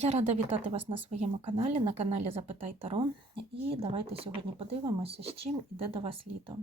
Я рада вітати вас на своєму каналі, на каналі Запитай Таро. І давайте сьогодні подивимося, з чим іде до вас літо.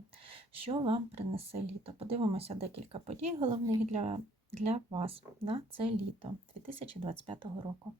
Що вам принесе літо? Подивимося декілька подій головних для, для вас на це літо 2025 року.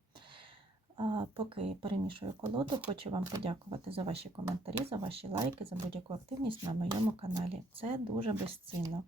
Поки перемішую колоду, хочу вам подякувати за ваші коментарі, за ваші лайки, за будь-яку активність на моєму каналі. Це дуже безцінно.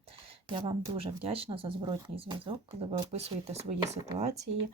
Я вам дуже вдячна за зворотній зв'язок, коли ви описуєте свої ситуації,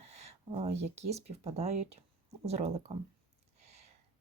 які співпадають з роликом.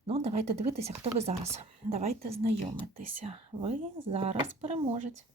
Ну, давайте дивитися, хто ви зараз. Давайте знайомитися. Ви зараз переможець.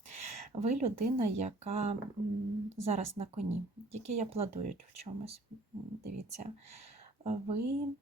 Ви людина, яка зараз на коні, які аплодують в чомусь. Дивіться, ви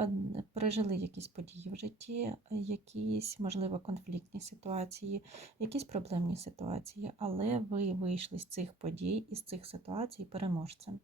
е, пережили якісь події в житті, якісь, можливо, конфліктні ситуації, якісь проблемні ситуації, але ви вийшли з цих подій і з цих ситуацій переможцем.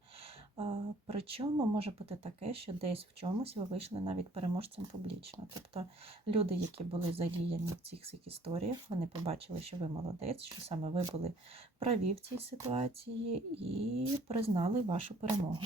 Е, Причому може бути таке, що десь в чомусь ви вийшли навіть переможцем публічно. Тобто люди, які були задіяні в цих всіх історіях, вони побачили, що ви молодець, що саме ви були праві в цій ситуації і признали вашу перемогу.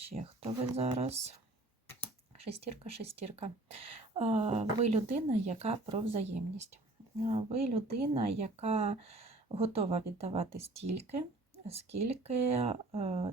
Ще хто ви зараз? Шестірка, шестірка. Ви людина, яка про взаємність. Ви людина, яка готова віддавати стільки, скільки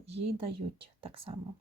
їй дають так само.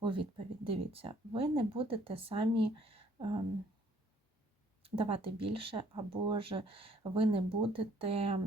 У відповідь, дивіться, ви не будете самі ем, давати більше, або ж ви не будете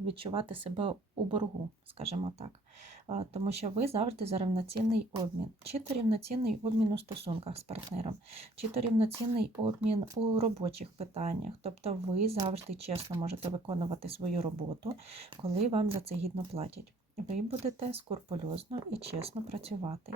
відчувати себе у боргу, скажімо так. Е, Тому що ви завжди за рівноцінний обмін. Чи то рівноцінний обмін у стосунках з партнером, чи то рівноцінний обмін у робочих питаннях. Тобто ви завжди чесно можете виконувати свою роботу, коли вам за це гідно платять. Ви будете скрупульозно і чесно працювати.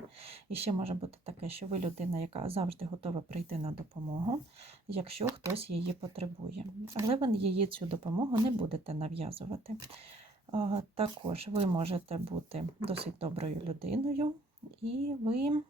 І ще може бути таке, що ви людина, яка завжди готова прийти на допомогу, якщо хтось її потребує. Але ви її цю допомогу не будете нав'язувати. Також ви можете бути досить доброю людиною, і ви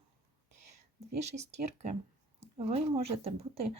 дві шестірки. Ви можете бути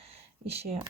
іще е,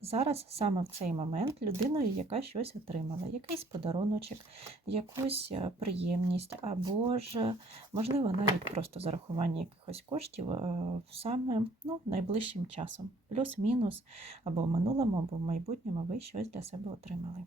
зараз, саме в цей момент, людиною, яка щось отримала, якийсь подаруночок, якусь е, приємність, або ж, можливо, навіть просто зарахування якихось коштів е, саме ну, найближчим часом. Плюс-мінус, або в минулому, або в майбутньому ви щось для себе отримали.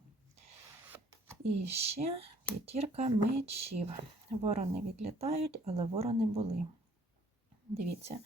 І ще п'ятірка мечів. Ворони відлітають, але ворони були. Дивіться, е,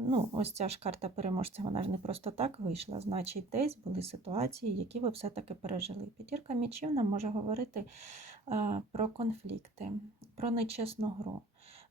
ну, ось ця ж карта переможця, вона ж не просто так вийшла. Значить, десь були ситуації, які ви все-таки пережили. П'ятірка мічів нам може говорити е, про конфлікти, про нечесну гру,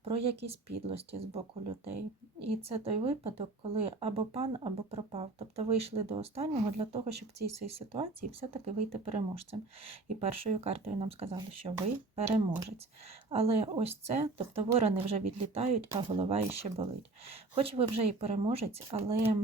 про якісь підлості з боку людей. І це той випадок, коли або пан, або пропав. Тобто ви йшли до останнього для того, щоб в цій ситуації все-таки вийти переможцем. І першою картою нам сказали, що ви переможець. Але ось це, тобто ворони вже відлітають, а голова іще болить. Хоч ви вже і переможець, але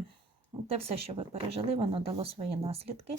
те все, що ви пережили, воно дало свої наслідки,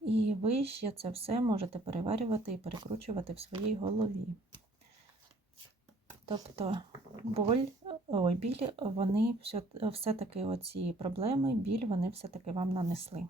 і ви ще це все можете переварювати і перекручувати в своїй голові. Тобто боль, ой, біль, вони все, все-таки оці проблеми, біль вони все-таки вам нанесли.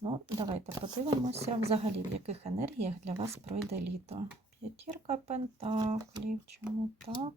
Ну, давайте подивимося взагалі, в яких енергіях для вас пройде літо. П'ятірка пентаклів. Чому так?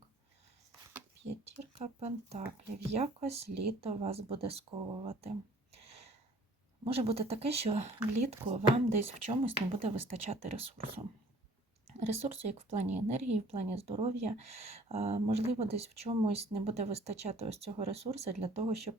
П'ятірка пентаклів. Якось літо вас буде сковувати. Може бути таке, що влітку вам десь в чомусь не буде вистачати ресурсу. Ресурсу, як в плані енергії, в плані здоров'я, можливо, десь в чомусь не буде вистачати ось цього ресурсу для того, щоб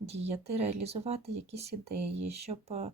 діяти, реалізувати якісь ідеї, щоб е,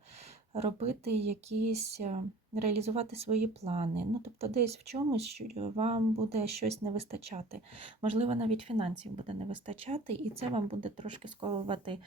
робити якісь, е, реалізувати свої плани. Ну, тобто, десь в чомусь вам буде щось не вистачати. Можливо, навіть фінансів буде не вистачати, і це вам буде трошки сковувати.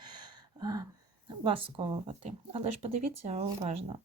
Вас сковувати. Але ж подивіться уважно,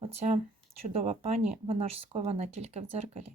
оця чудова пані, вона ж скована тільки в дзеркалі.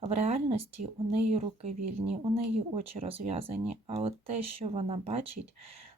В реальності у неї руки вільні, у неї очі розв'язані, а от те, що вона бачить,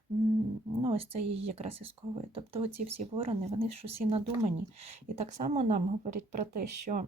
ну ось це її якраз і сковує. Тобто оці всі ворони, вони ж усі надумані. І так само нам говорять про те, що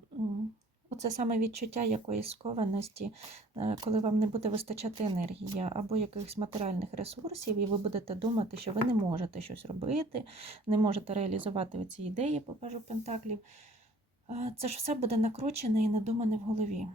оце саме відчуття якоїсь скованості, е, коли вам не буде вистачати енергії або якихось матеріальних ресурсів, і ви будете думати, що ви не можете щось робити, не можете реалізувати оці ідеї, покажу пентаклів. Е, Це ж все буде накручене і надумане в голові.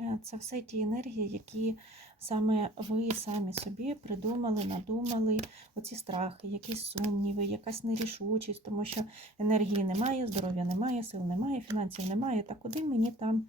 е, це все ті енергії, які саме ви самі собі придумали, надумали, оці страхи, якісь сумніви, якась нерішучість, тому що енергії немає, здоров'я немає, сил немає, фінансів немає. Та куди мені там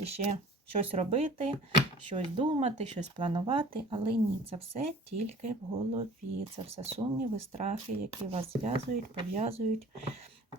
іще щось робити, щось думати, щось планувати, але ні, це все тільки в голові. Це все сумніви, страхи, які вас зв'язують, пов'язують.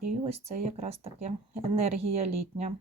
І ось це якраз таке енергія літня,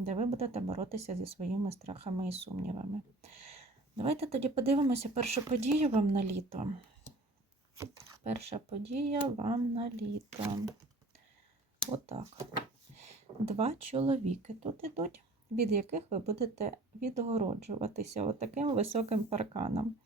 де ви будете боротися зі своїми страхами і сумнівами. Давайте тоді подивимося першу подію вам на літо. Перша подія вам на літо. Отак. Два чоловіки тут ідуть, від яких ви будете відгороджуватися отаким високим парканом.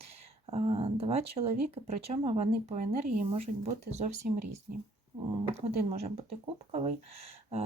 Два чоловіки, причому вони по енергії можуть бути зовсім різні. Один може бути кубковий,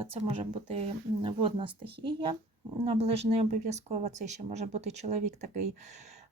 це може бути водна стихія, наближ не обов'язково. Це ще може бути чоловік такий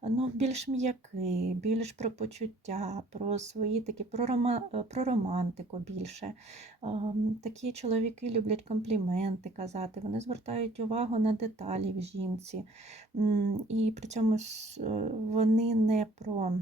ну, більш м'який, більш про почуття, про свої такі про, рома, е, про романтику більше. Ем, Такі чоловіки люблять компліменти казати, вони звертають увагу на деталі в жінці. І при цьому е, вони не про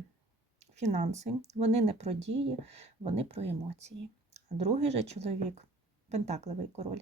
фінанси, вони не про дії, вони про емоції. Другий же чоловік, пентакливий король,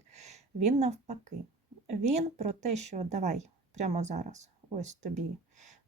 він навпаки. Він про те, що давай прямо зараз, ось тобі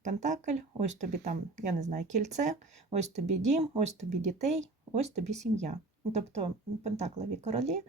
пентакль, ось тобі там, я не знаю, кільце, ось тобі дім, ось тобі дітей, ось тобі сім'я. Тобто пентакливі королі,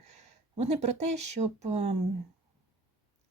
вони про те, щоб ем,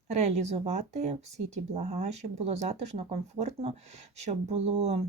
реалізувати всі ті блага, щоб було затишно, комфортно, щоб було.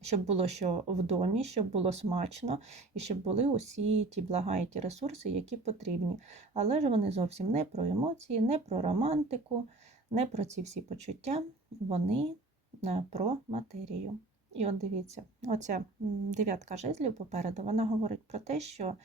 Щоб було що в домі, щоб було смачно, і щоб були усі ті блага і ті ресурси, які потрібні. Але ж вони зовсім не про емоції, не про романтику, не про ці всі почуття, вони е, про матерію. І от дивіться, оця дев'ятка жезлів попереду, вона говорить про те, що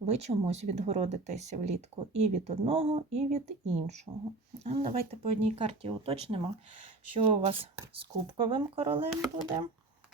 ви чомусь відгородитеся влітку і від одного, і від іншого. А Давайте по одній карті уточнимо, що у вас з кубковим королем буде.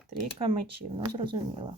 Трійка мечів, ну зрозуміло.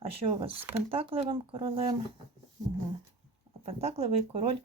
А що у вас з пентакливим королем? Угу. Пентакливий король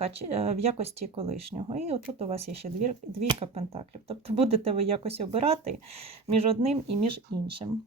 е, в якості колишнього. І отут у вас є ще двійка пентаклів. Тобто будете ви якось обирати між одним і між іншим.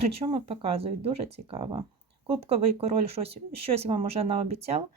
Причому показують дуже цікаво. Кубковий король щось, щось вам уже наобіцяв,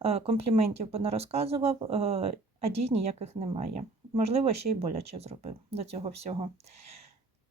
е, компліментів понарозказував, е, а дій ніяких немає. Можливо, ще й боляче зробив до цього всього.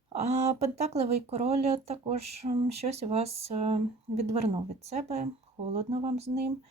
А Пентакливий король також щось вас е, відвернув від себе, холодно вам з ним,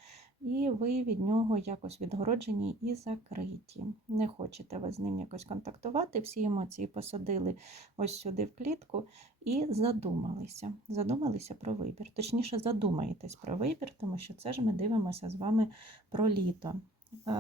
і ви від нього якось відгороджені і закриті. Не хочете ви з ним якось контактувати, всі емоції посадили ось сюди в клітку і задумалися. Задумалися про вибір. Точніше, задумаєтесь про вибір, тому що це ж ми дивимося з вами про літо.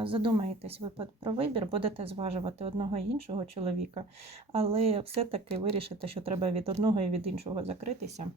Задумаєтесь ви про вибір, будете зважувати одного і іншого чоловіка, але все-таки вирішите, що треба від одного і від іншого закритися,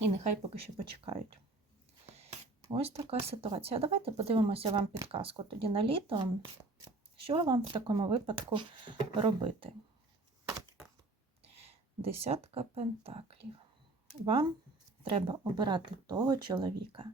і нехай поки що почекають. Ось така ситуація. Давайте подивимося вам підказку тоді на літо. Що вам в такому випадку робити? Десятка пентаклів. Вам треба обирати того чоловіка,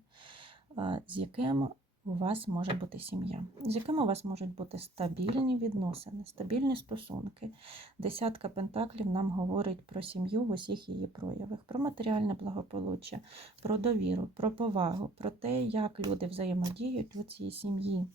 е, з яким у вас може бути сім'я, з яким у вас можуть бути стабільні відносини, стабільні стосунки. Десятка пентаклів нам говорить про сім'ю в усіх її проявах, про матеріальне благополуччя, про довіру, про повагу, про те, як люди взаємодіють у цій сім'ї.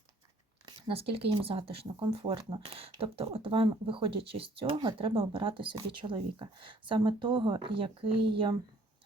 Наскільки їм затишно, комфортно. Тобто, от вам, виходячи з цього, треба обирати собі чоловіка, саме того, який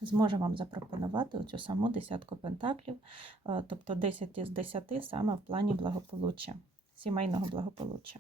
зможе вам запропонувати цю саму десятку пентаклів, е, тобто 10 із 10 саме в плані благополуччя, сімейного благополуччя.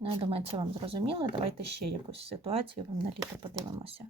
Ну, Я думаю, це вам зрозуміло. Давайте ще якусь ситуацію вам на літо подивимося.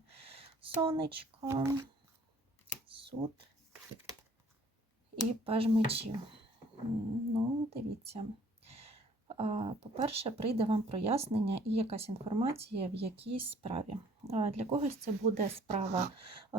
Сонечко, суд і паж мечів. Ну, дивіться. По-перше, прийде вам прояснення і якась інформація в якійсь справі. Для когось це буде справа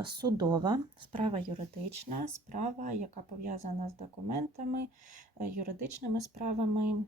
судова, справа юридична, справа, яка пов'язана з документами, е, юридичними справами.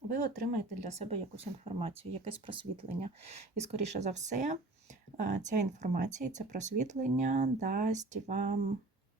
Ви отримаєте для себе якусь інформацію, якесь просвітлення. І, скоріше за все, ця інформація, це просвітлення дасть вам,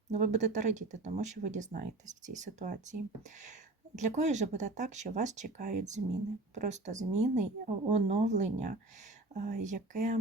ну, ви будете радіти, тому що ви дізнаєтесь в цій ситуації. Для когось же буде так, що вас чекають зміни. Просто зміни, оновлення, е, яке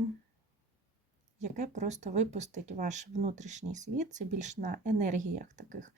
яке просто випустить ваш внутрішній світ, це більш на енергіях таких,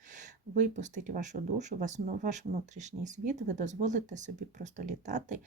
випустить вашу душу, ну, ваш внутрішній світ, ви дозволите собі просто літати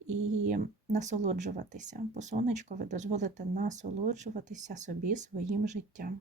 і насолоджуватися. По сонечку ви дозволите насолоджуватися собі своїм життям.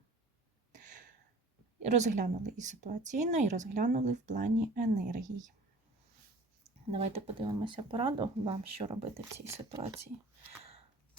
Розглянули і ситуаційно, і розглянули в плані енергії. Давайте подивимося пораду вам, що робити в цій ситуації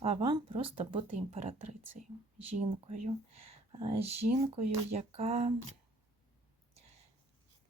а вам просто бути імператрицею, жінкою. Жінкою, яка,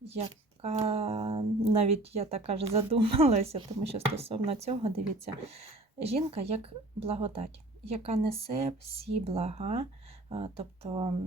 яка навіть я так аж задумалася, тому що стосовно цього, дивіться, жінка як благодать, яка несе всі блага, тобто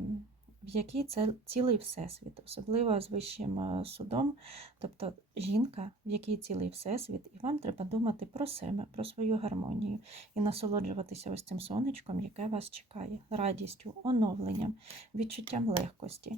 в якій це цілий всесвіт, особливо з вищим е, судом, тобто жінка, в якій цілий всесвіт, і вам треба думати про себе, про свою гармонію і насолоджуватися ось цим сонечком, яке вас чекає, радістю, оновленням, відчуттям легкості.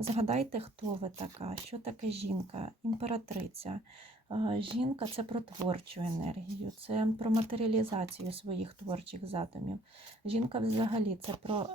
Згадайте, хто ви така, що таке жінка, імператриця. Жінка це про творчу енергію, це про матеріалізацію своїх творчих задумів. Жінка взагалі це про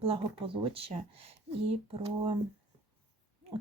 благополуччя і про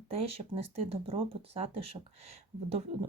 те, щоб нести добробут, затишок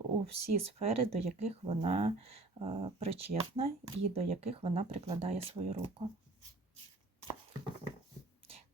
у всі сфери, до яких вона причетна і до яких вона прикладає свою руку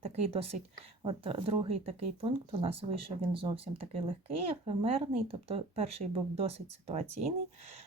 такий досить, от другий такий пункт у нас вийшов, він зовсім такий легкий, ефемерний. Тобто перший був досить ситуаційний,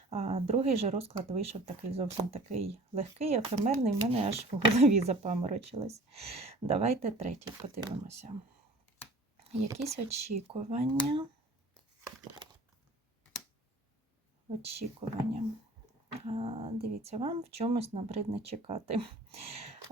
а другий же розклад вийшов такий зовсім такий легкий, ефемерний. В мене аж в голові запаморочилось. Давайте третій подивимося. Якісь очікування. Очікування. Дивіться, вам в чомусь набридне чекати.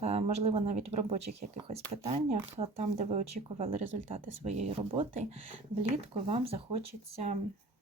Можливо, навіть в робочих якихось питаннях, там, де ви очікували результати своєї роботи, влітку вам захочеться.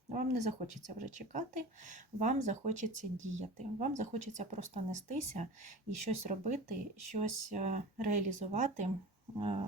Вам не захочеться вже чекати, вам захочеться діяти, вам захочеться просто нестися і щось робити, щось е, реалізувати,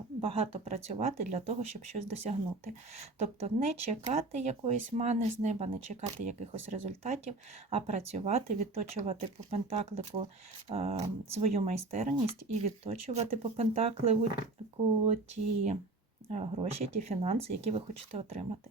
багато працювати для того, щоб щось досягнути. Тобто не чекати якоїсь мани з неба, не чекати якихось результатів, а працювати, відточувати по пентаклику свою майстерність і відточувати по пентаклику ті гроші, ті фінанси, які ви хочете отримати.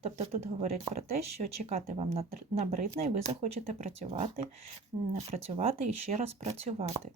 Тобто тут говорять про те, що чекати вам набридне, і ви захочете працювати, працювати і ще раз працювати.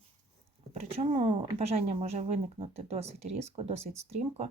Причому бажання може виникнути досить різко, досить стрімко.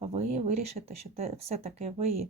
Ви вирішите, що все-таки ви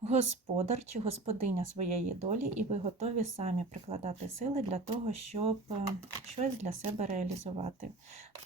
господар чи господиня своєї долі, і ви готові самі прикладати сили для того, щоб е, щось для себе реалізувати.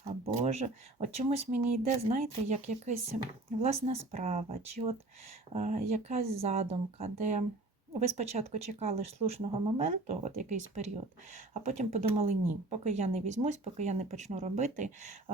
Або ж от чомусь мені йде, знаєте, як якась власна справа, чи от е, якась задумка, де ви спочатку чекали слушного моменту, от якийсь період, а потім подумали, ні, поки я не візьмусь, поки я не почну робити,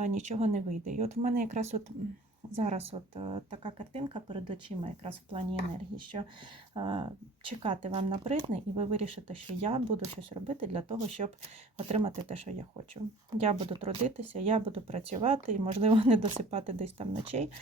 нічого не вийде. І от в мене якраз от зараз от е, така картинка перед очима, якраз в плані енергії, що чекати вам набридне, і ви вирішите, що я буду щось робити для того, щоб отримати те, що я хочу. Я буду трудитися, я буду працювати і, можливо, не досипати десь там ночей,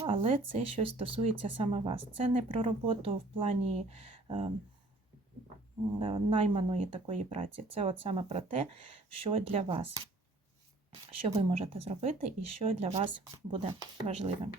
але це щось стосується саме вас. Це не про роботу в плані. Ем, найманої такої праці. Це от саме про те, що для вас, що ви можете зробити і що для вас буде важливим.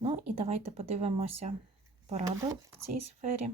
Ну, і давайте подивимося пораду в цій сфері.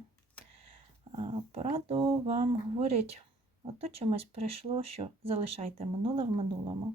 Пораду вам говорять, ото чомусь прийшло, що залишайте минуле в минулому.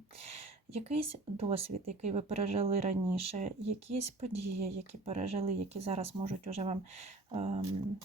Якийсь досвід, який ви пережили раніше, якісь події, які пережили, які зараз можуть уже вам ем,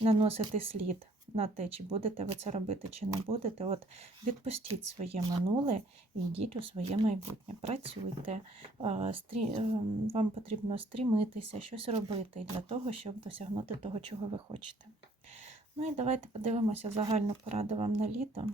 наносити слід на те, чи будете ви це робити, чи не будете. От Відпустіть своє минуле і йдіть у своє майбутнє. Працюйте, е, вам потрібно стрімитися, щось робити для того, щоб досягнути того, чого ви хочете. Ну і давайте подивимося загальну пораду вам на літо.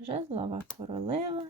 Жезлова королева.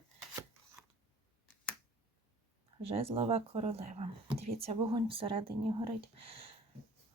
Жезлова королева. Дивіться, вогонь всередині горить.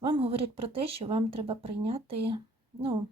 Вам говорять про те, що вам треба прийняти, ну,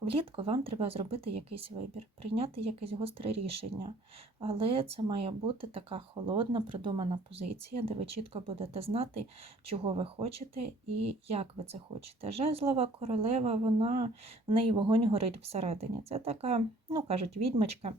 Влітку вам треба зробити якийсь вибір, прийняти якесь гостре рішення, але це має бути така холодна, продумана позиція, де ви чітко будете знати, чого ви хочете і як ви це хочете. Жезлова королева, вона в неї вогонь горить всередині. Це така, ну кажуть, відьмачка.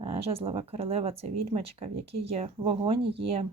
Е, Жезлова королева це відьмачка, в якій є вогонь, є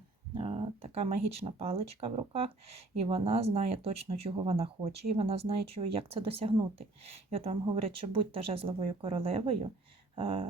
така магічна паличка в руках, і вона знає точно, чого вона хоче, і вона знає, як це досягнути. І от вам говорять, що будьте жезловою королевою,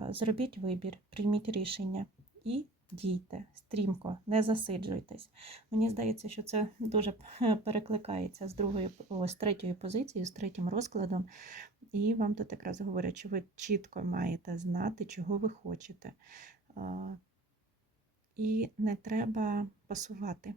зробіть вибір, прийміть рішення і дійте стрімко, не засиджуйтесь. Мені здається, що це дуже перекликається з другої, з третьої позиції, з третім розкладом. І вам тут якраз говорять, що ви чітко маєте знати, чого ви хочете. І не треба пасувати.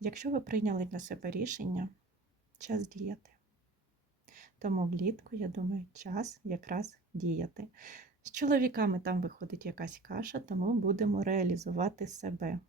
Якщо ви прийняли для себе рішення, час діяти. Тому влітку, я думаю, час якраз діяти. З чоловіками там виходить якась каша, тому будемо реалізувати себе.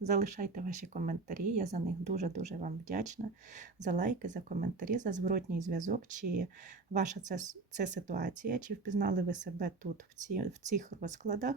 Залишайте ваші коментарі, я за них дуже-дуже вам вдячна. За лайки, за коментарі, за зворотній зв'язок, чи ваша це, це ситуація, чи впізнали ви себе тут, в, ці, в цих розкладах.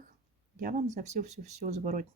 Я вам за всю всю всю зворот,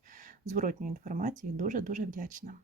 зворотню інформацію дуже-дуже вдячна.